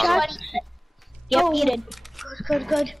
shot? Yep, oh. he did. Good, good, good.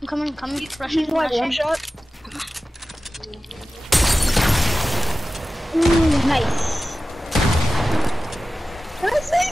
I'm coming, I'm coming. Rushing, He's rushing. one shot. Nice. Can I say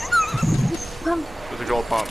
something? There's a gold pump.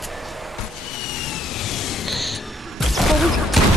Oh,